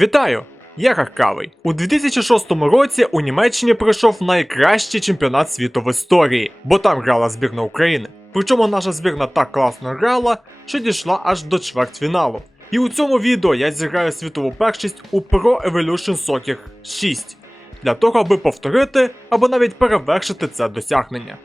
Вітаю! Я Харкавий. У 2006 році у Німеччині пройшов найкращий чемпіонат світу в історії, бо там грала збірна України. Причому наша збірна так класно грала, що дійшла аж до чвертьфіналу. І у цьому відео я зіграю світову першість у Pro Evolution Soccer 6 для того, аби повторити або навіть перевершити це досягнення.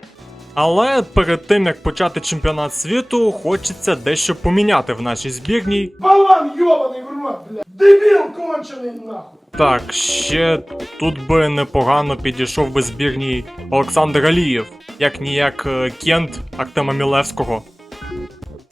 Але перед тим як почати чемпіонат світу, хочеться дещо поміняти в нашій збірній. Болван ебаный в рот, блядь! Дебил конченый нахуй! Так, ще тут би непогано підійшов би збірній Олександр Алієв, як ніяк е, Кент Артема Мілевського.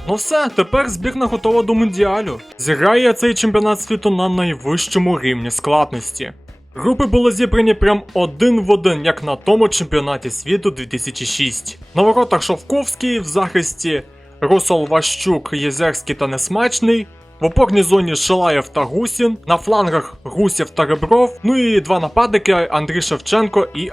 Ну все, тепер збірна готова до мундіалю. Зіграє цей чемпіонат світу на найвищому рівні складності. Групи були зібрані прям один в один, як на тому чемпіонаті світу 2006. На воротах Шовковський, в захисті Русол Ващук, Єзерський та Несмачний. В опорній зоні Шилаєв та Гусін, на флангах Гусєв та Ребров, ну і два нападники Андрій Шевченко і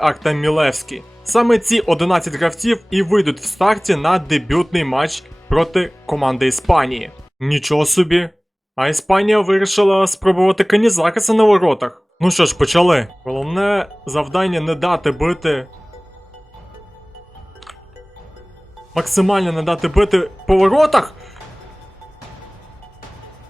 Артем Мілевський. Саме ці 11 гравців і вийдуть в старті на дебютний матч проти команди Іспанії. Нічого собі. А Іспанія вирішила спробувати канізакаса на воротах. Ну що ж, почали. Головне завдання не дати бити. Максимально не дати бити по воротах.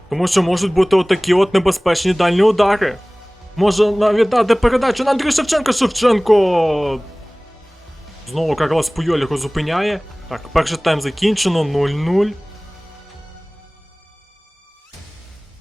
Тому що можуть бути отакі от небезпечні дальні удари. Може навіть дати передачу на Андрій Шевченко Шевченко. Знову Карлос Пуйоль його зупиняє. Так, перший тайм закінчено 0-0.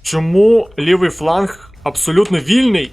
Чому лівий фланг абсолютно вільний?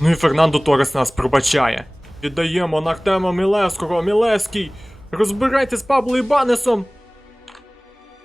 Ну і Фернандо Торес нас пробачає. Віддаємо на Артема Мілевського. Мілевський! Розбирайте з Пабло Ібанесом!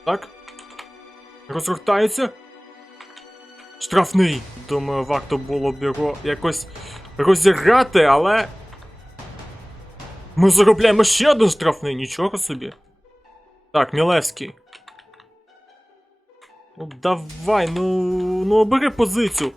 Так. Розгортається. Штрафний. Думаю, варто було б його якось розіграти, але. Ми заробляємо ще один штрафний, нічого собі. Так, Мілевський. Ну давай, ну. Ну обери позицію.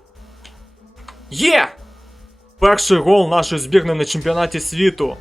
Є! Перший гол нашої збірної на чемпіонаті світу.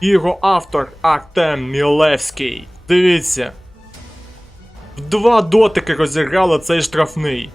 Його автор Артем Мілевський. Дивіться. Два дотики розіграли цей штрафний.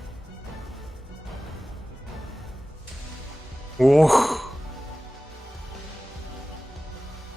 Ох.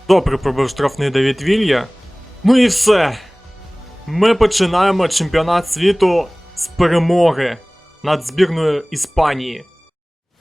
Добре пробив штрафний Давід Вілья. Ну і все. Ми починаємо чемпіонат світу з перемоги над збірною Іспанії.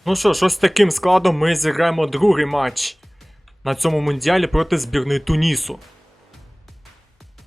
Ну що ж, ось таким складом ми зіграємо другий матч на цьому мундіалі проти збірної Тунісу.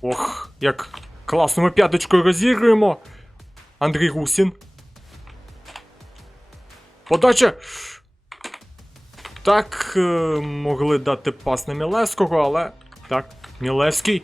Ох, як класно ми п'яточкою розігруємо. Андрій Гусін. Подача! Так, е, могли дати пас на Мілевського, але. Так, Мілевський.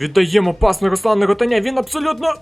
Віддаємо пас на Руслана Ротаня. Він абсолютно.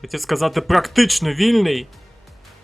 Хотів сказати, практично вільний.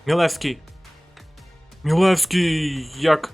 Мілевський. Мілевський як.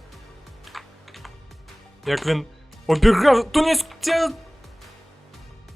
Як він обіграв Тунісця.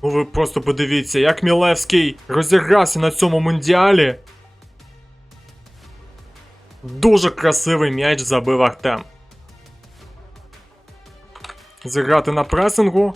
Ну ви просто подивіться, як Мілевський розігрався на цьому мундіалі. Дуже красивий м'яч забив Артем. Зіграти на пресингу.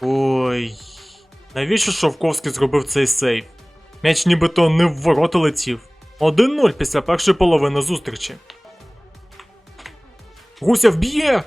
Ой. Навіщо Шовковський зробив цей сейв? М'яч нібито не в ворота летів. 1-0 після першої половини зустрічі. Гуся вб'є!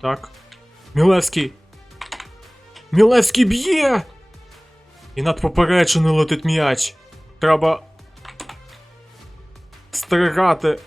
Так. Мілевський. Мілевський б'є! І над поперечиною летить м'яч. Треба. Стригати.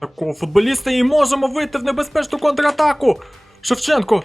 Такого футболіста і можемо вийти в небезпечну контратаку! Шевченко!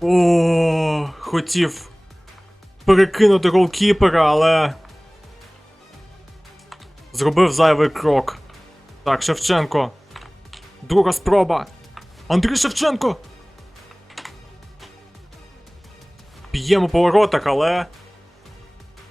О, хотів перекинути голкіпера, але. Зробив зайвий крок. Так, Шевченко. Друга спроба. Андрій Шевченко. Б'ємо по воротах, але.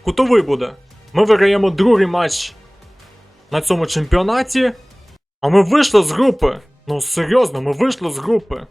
Кутовий буде. Ми виграємо другий матч на цьому чемпіонаті. А ми вийшли з групи. Ну, серйозно, ми вийшли з групи.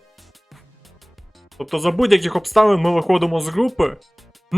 Тобто за будь-яких обставин ми виходимо з групи.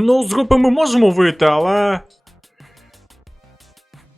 Ну, з групи ми можемо вийти, але.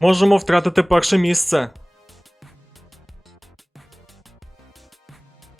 можемо втратити перше місце.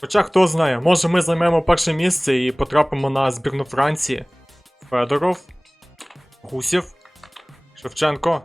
Хоча хто знає, може ми займемо перше місце і потрапимо на збірну Франції. Федоров. Гусєв. Шевченко.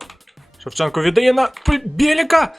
Шевченко віддає на Біліка!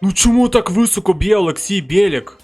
Ну чому так високо б'є Олексій Білік?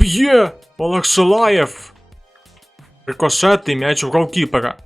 Б'є! Олег Шилаєв! Рикошет і м'яч у голкіпера.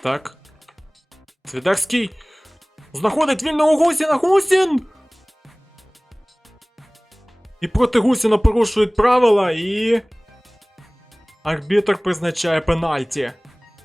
Так. Свідерський. Знаходить вільного Гусіна! Гусін! І проти Гусіна порушують правила і. Арбітр призначає пенальті.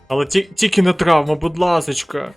Але ті, тільки не травма, будь ласочка.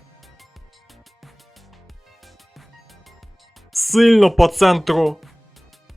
Сильно по центру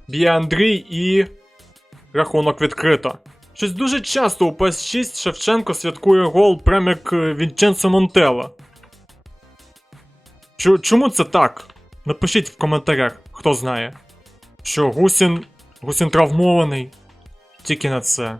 б'є Андрій і. Рахунок відкрито. Щось дуже часто у ПС6 Шевченко святкує гол прямо як е, Вінченцо Монтело. Чому це так? Напишіть в коментарях, хто знає. Що Гусін. Гусін травмований. Тільки на це.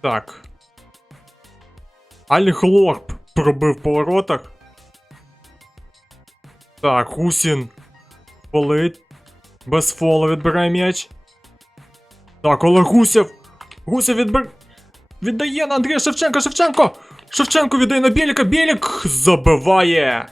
Так. Алі Хлорп пробив по воротах. Так, Гусін. Фолить. Без фолу відбирає м'яч. Так, Олег Гусєв. Гусєв відбир... Віддає на Андрія Шевченка. Шевченко! Шевченко віддає на Біліка. Білік забиває.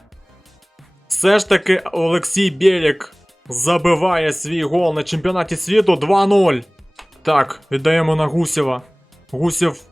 Все ж таки Олексій Білік забиває свій гол на чемпіонаті світу 2-0. Так, віддаємо на Гусєва. Гусєв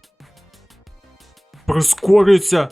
прискорюється.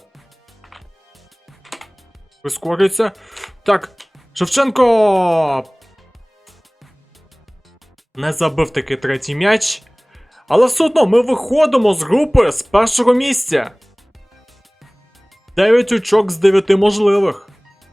Прискорюється. Так, Шевченко. Не забив таки третій м'яч. Але все одно ми виходимо з групи з першого місця. 9 очок з 9 можливих.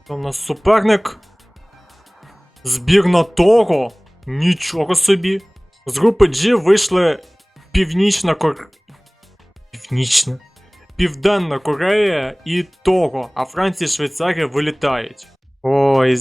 Це у нас суперник. Збірна того. Нічого собі. З групи G вийшли Північна Кор... Північна. Південна Корея і Того, а Франція і Швейцарія вилітають. Ой.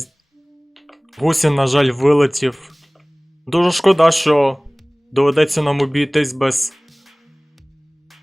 Гусін, на жаль, вилетів. Дуже шкода, що доведеться нам обійтись без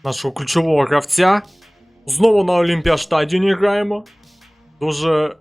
нашого ключового гравця. Знову на Олімпіаштадіоні граємо. Дуже.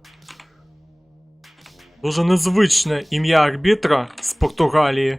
Дуже незвичне ім'я арбітра з Португалії.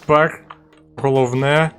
Тепер головне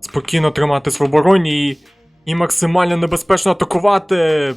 спокійно триматись в обороні і, і максимально небезпечно атакувати.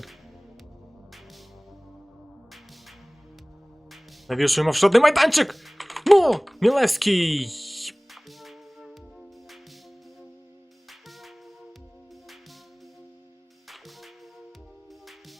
Навішуємо в штатний майданчик! Ну, Мілевський.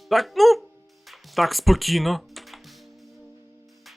Так, ну. Так, спокійно.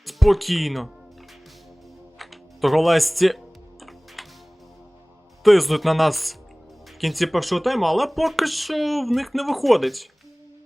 Спокійно. Торолесці тиснуть на нас в кінці першого тайму, але поки що в них не виходить.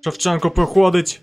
Шевченко проходить.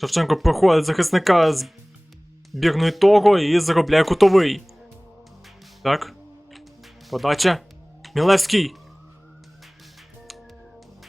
Шевченко проходить захисника з бірної того і заробляє кутовий. Так. Подача. Мілевський.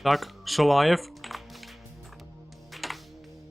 Так, Шалаєв.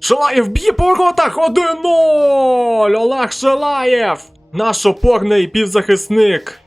Шалаєв б'є по воротах! 1-0! Олег Шалаєв! Наш опорний півзахисник.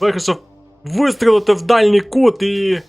Вирішив вистрілити в дальній кут і.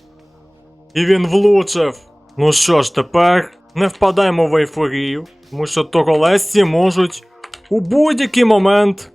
І він влучив. Ну що ж, тепер не впадаємо в ейфорію, тому що Торолесці можуть у будь-який момент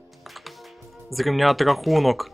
зрівняти рахунок.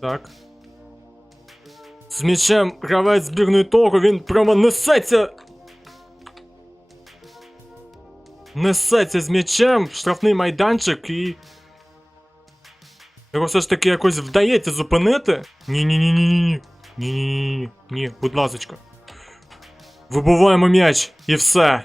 Так. З м'ячем гравець збірної Тору, він прямо несеться. Несеться з м'ячем в штрафний майданчик і. Його все ж таки якось вдається зупинити. Ні-ні-ні-ні-ні. Ні-ні-ні. Ні, будь ласочка. Вибуваємо м'яч і все.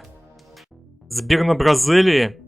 Збірна Бразилії.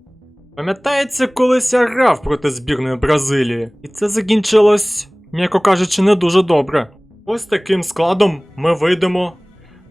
Пам'ятається, колись я грав проти збірної Бразилії. І це закінчилось, м'яко кажучи, не дуже добре. Ось таким складом ми вийдемо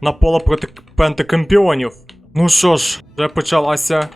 на поле проти пентакампіонів. Ну що ж, вже почалася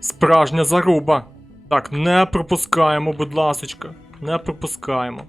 справжня заруба. Так, не пропускаємо, будь ласочка. Не пропускаємо.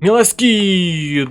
Мілевський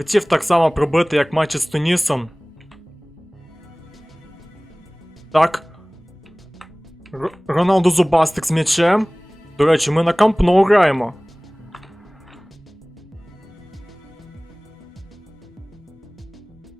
хотів так само пробити, як матчі з Тунісом. Так. Р- Роналду Зубастик з м'ячем. До речі, ми на Камп Ноу граємо.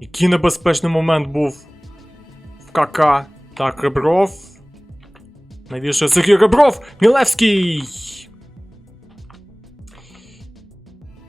Який небезпечний момент був в КК. Так, Ребров. Навіщо Сергій Ребров? Мілевський!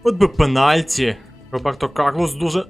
От би пенальті. Роберто Карлос дуже.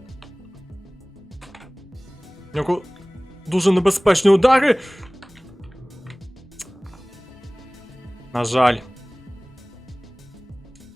Нього дуже небезпечні удари. На жаль.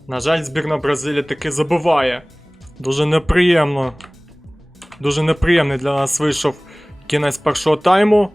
На жаль, збірна Бразилії таки забиває. Дуже неприємно. Дуже неприємний для нас вийшов кінець першого тайму.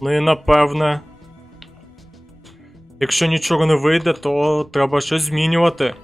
Ну і напевне. Якщо нічого не вийде, то треба щось змінювати.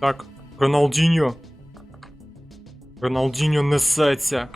Так, Роналдіньо. Роналдіньо несеться.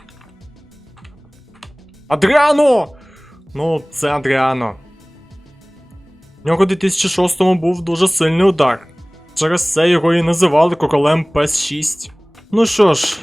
Адріано! Ну, це Адріано. В нього у 2006-му був дуже сильний удар. Через це його і називали королем пес 6 Ну що ж.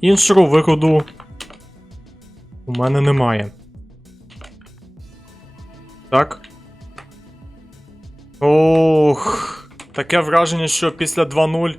Іншого виходу у мене немає. Так. Ох. Таке враження, що після 2-0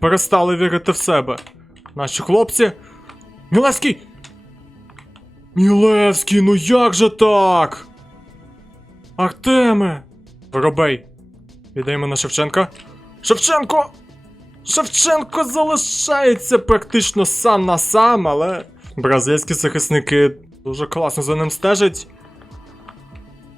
перестали вірити в себе. Наші хлопці. Мілевський! Мілевський, ну як же так? Артеме! Воробей. Віддаємо на Шевченка. Шевченко! Шевченко залишається практично сам на сам, але бразильські захисники дуже класно за ним стежать.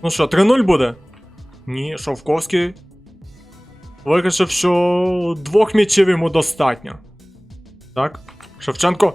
Ну що, 3-0 буде? Ні, Шовковський. Вирішив, що двох м'ячів йому достатньо. Так, Шевченко.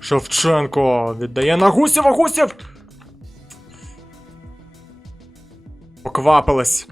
Шевченко віддає на Гусєва, Гусєв! Поквапились.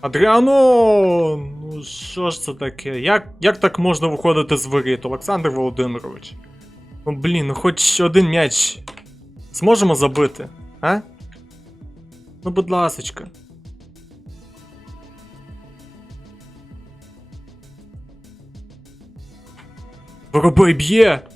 Адріано! Ну що ж це таке? Як, як так можна виходити з воріт, Олександр Володимирович? Ну блін, ну хоч один м'яч зможемо забити, а? Ну, будь ласочка. Воробей б'є!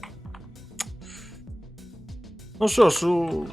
Ну що ж, у...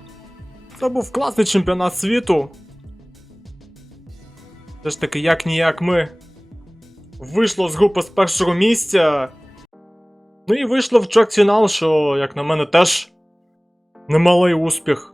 це був класний чемпіонат світу. Все ж таки, як ніяк ми вийшло з групи з першого місця. Ну і вийшло в чвертьфінал, що, як на мене, теж немалий успіх.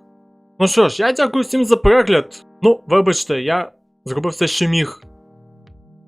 Ну що ж, я дякую всім за перегляд. Ну, вибачте, я зробив все, що міг.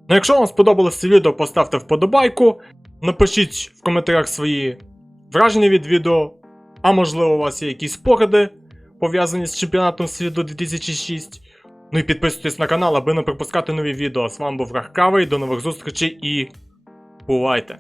Ну, якщо вам сподобалось це відео, поставте вподобайку. Напишіть в коментарях свої враження від відео, а можливо, у вас є якісь спогади, пов'язані з чемпіонатом світу 2006. Ну і підписуйтесь на канал, аби не пропускати нові відео. З вами був Рахкавий, до нових зустрічей і бувайте!